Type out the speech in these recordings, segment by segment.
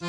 Da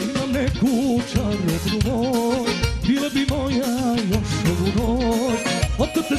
imam neku čarobnu moć Bila bi moja još ovu noć Od kad te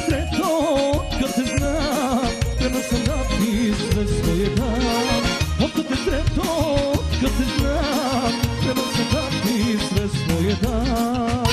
dam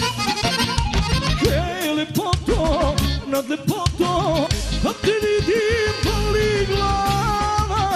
Hej, lepoto, nad lepoto Kad te vidim, boli glava.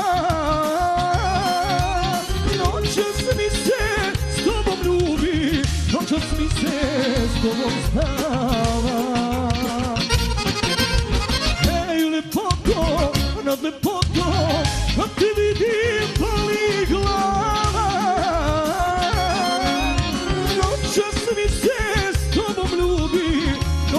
Noćas mi se s tobom ljubi Noćas mi se s tobom spava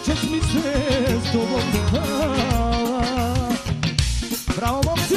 Noćas mi se s tobom spava Bravo, momci!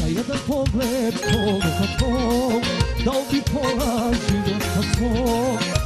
Za jedan pogled pogleda tvog Dao bi pola života svog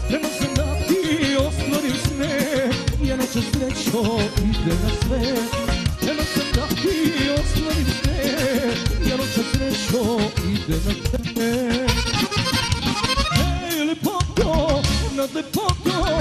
Noća srećo ide na sve. Prema sam da ti ostvarim sne Ja noća srećo ide na sve. Hej, lepoto, nad lepoto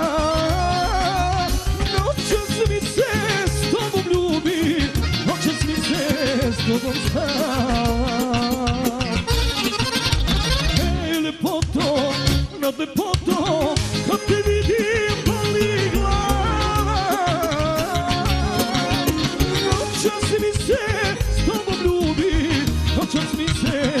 Noćas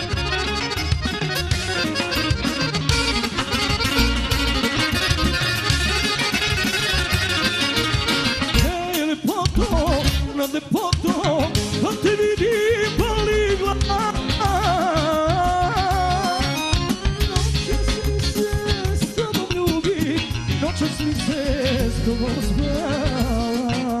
noćas mi se s tobom spava.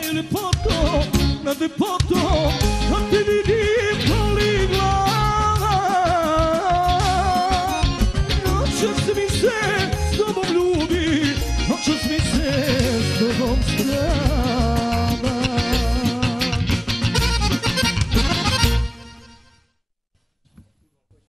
Hej, lepoto, nad lepoto, kad te